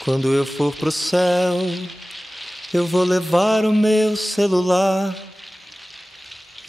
Quando eu for pro céu, eu vou levar o meu celular.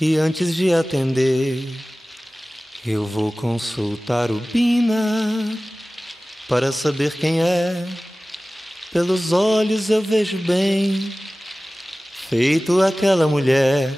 E antes de atender, eu vou consultar o Bina para saber quem é. Pelos olhos eu vejo bem, feito aquela mulher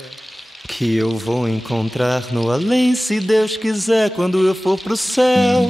que eu vou encontrar no além, se Deus quiser. Quando eu for pro céu,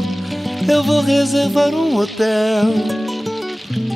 eu vou reservar um hotel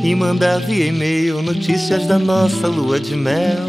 e mandar via e-mail notícias da nossa lua de mel.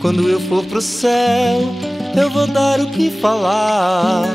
Quando eu for pro céu, eu vou dar o que falar.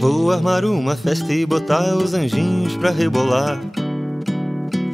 Vou armar uma festa e botar os anjinhos pra rebolar.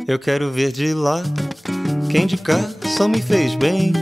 Eu quero ver de lá, quem de cá só me fez bem.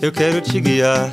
Eu quero te guiar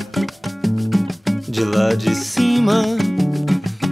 de lá de cima.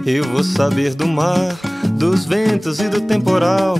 Eu vou saber do mar, dos ventos e do temporal.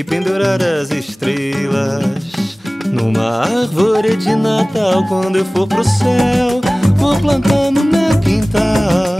E pendurar as estrelas numa árvore de Natal. Quando eu for pro céu, vou plantar no meu quintal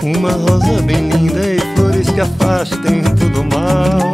uma rosa bem linda e flores que afastem tudo mal.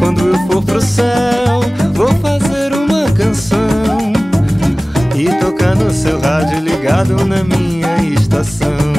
Quando eu for pro céu, vou fazer uma canção e tocar no seu rádio ligado na minha estação.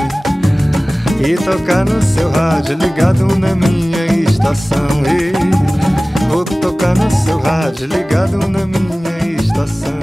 E tocar no seu rádio ligado na minha estação. Rádio ligado na minha estação.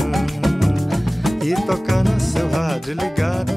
E tocar no seu rádio ligado